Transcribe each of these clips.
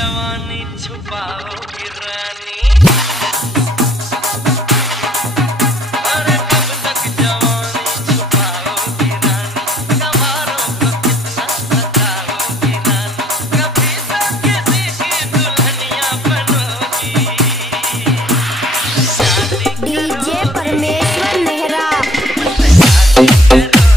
जवानी छुपाओ रानी।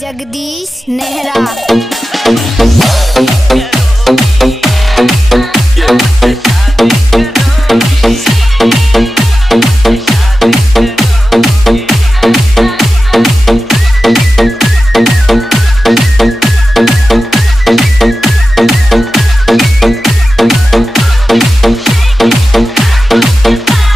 जगदीश नेहरा।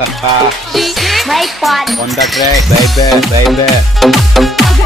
माइक पॉट On the track, baby, baby.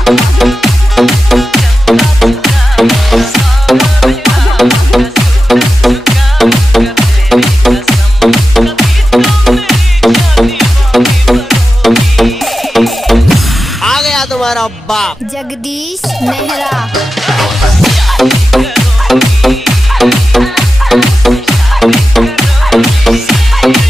आ गया तुम्हारा बाप। Jagdish Nehra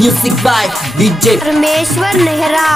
music by DJ Parmeshwar Nehra.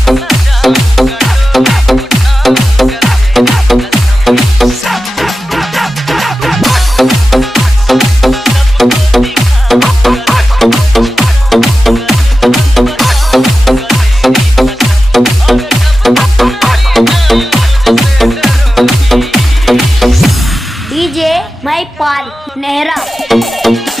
DJ भाई पाल नेहरा।